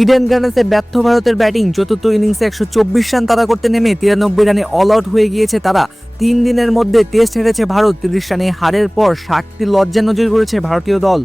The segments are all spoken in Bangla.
ইডেন গার্ডেন্সে ব্যর্থ ভারতের ব্যাটিং। চতুর্থ ইনিংসে একশো চব্বিশ রান তারা করতে নেমে তিরানব্বই রানে অল আউট হয়ে গিয়েছে তারা। তিন দিনের মধ্যে টেস্ট হেরেছে ভারত। তিরিশ রানে হারের পর সাতটি লজ্জা নজির করেছে ভারতীয় দল।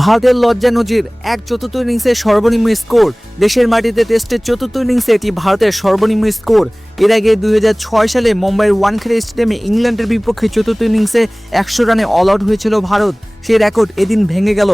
ভারতের লজ্জা নজির, এক চতুর্থ ইনিংসে সর্বনিম্ন স্কোর দেশের মাটিতে টেস্টের চতুর্থ ইনিংসে এটি ভারতের সর্বনিম্ন স্কোর এর আগে দুই হাজার ছয় সালে মুম্বাইয়ের ওয়ানখেড়ে স্টেডিয়ামে ইংল্যান্ডের বিপক্ষে চতুর্থ ইনিংসে একশো রানে অল আউট হয়েছিল ভারত। সেই রেকর্ড এদিন ভেঙে গেল।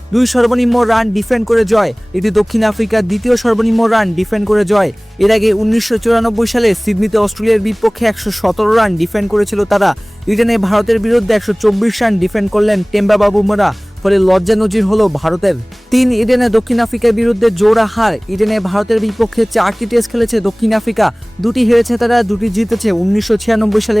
দুই সর্বনিম্ন রান ডিফেন্ড করে জয়। এটি দক্ষিণ আফ্রিকার দ্বিতীয় সর্বনিম্ন রান ডিফেন্ড করে জয়। এর আগে উনিশশো চুরানব্বই সালে সিডনিতে অস্ট্রেলিয়ার বিপক্ষে একশো সতেরো রান ডিফেন্ড করেছিল তারা। ইডেনে ভারতের বিরুদ্ধে একশো চব্বিশ রান ডিফেন্ড করলেন টেম্বা বুমরা ফলে লজ্জা নজির হলো ভারতের। তিন ইডেনে দক্ষিণ আফ্রিকার বিরুদ্ধে জোড়া হার। ইডেনে ভারতের বিপক্ষে চারটি টেস্ট খেলেছে দক্ষিণ আফ্রিকা। দুটি হেরেছে তারা, দুটি জিতেছে। উনিশশো ছিয়ানব্বই সালে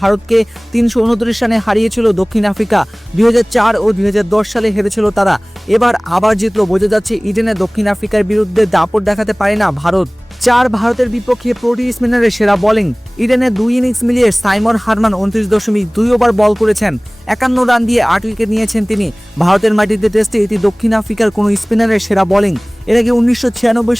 ভারতকে তিনশো উনত্রিশ রানে হারিয়েছিল দক্ষিণ আফ্রিকা। দুই হাজার চার ও দুই হাজার দশ সালে হেরেছিল তারা। এবার আবার জিতলো। বোঝা যাচ্ছে ইডেনে দক্ষিণ আফ্রিকার বিরুদ্ধে দাপট দেখাতে পারে না ভারত। চার ভারতের বিপক্ষে প্রোটি স্পিনারের সেরা বোলিং ইডেনে দুই ইনিংস মিলিয়ে সাইমন হারমান উনত্রিশ দশমিক দুই ওভার বল করেছেন। একান্ন রান দিয়ে আট উইকেট নিয়েছেন তিনি। ভারতের মাটিতে টেস্টে এটি দক্ষিণ আফ্রিকার কোনো স্পিনারের সেরা বোলিং এর আগে উনিশশো ছিয়ানব্বই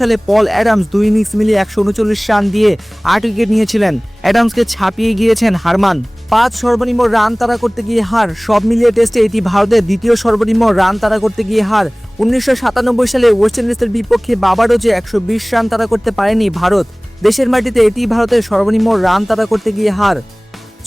সালে পল অ্যাডামস দুই ইনিংস মিলিয়ে একশো উনচল্লিশ রান দিয়ে আট উইকেট নিয়েছিলেন। অ্যাডামসকে ছাপিয়ে গিয়েছেন হারমান। পাঁচ সর্বনিম্ন রান তারা করতে গিয়ে হার। সব মিলিয়ে টেস্টে এটি ভারতের দ্বিতীয় সর্বনিম্ন রান তারা করতে গিয়ে হার। উনিশশো সাতানব্বই সালে ওয়েস্ট ইন্ডিজের বিপক্ষে বাবারোজে একশো বিশ রান তারা করতে পারেনি ভারত। দেশের মাটিতে এটি ভারতের সর্বনিম্ন রান তারা করতে গিয়ে হার।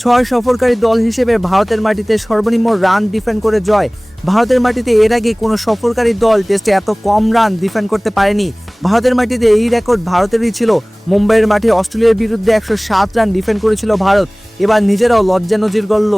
ছয় সফরকারী দল হিসেবে ভারতের মাটিতে সর্বনিম্ন রান ডিফেন্ড করে জয়। ভারতের মাটিতে এর আগে কোনো সফরকারী দল টেস্টে এত কম রান ডিফেন্ড করতে পারেনি। ভারতের মাটিতে এই রেকর্ড ভারতেরই ছিল। মুম্বাইয়ের মাঠে অস্ট্রেলিয়ার বিরুদ্ধে একশো সাত রান ডিফেন্ড করেছিল ভারত। এবার নিজেরাও লজ্জা নজির গড়ল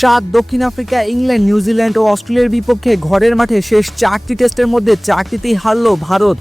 সাত দক্ষিণ আফ্রিকা, ইংল্যান্ড, নিউজিল্যান্ড ও অস্ট্রেলিয়ার বিপক্ষে ঘরের মাঠে শেষ চারটি টেস্টের মধ্যে চারটিতেই হারল ভারত।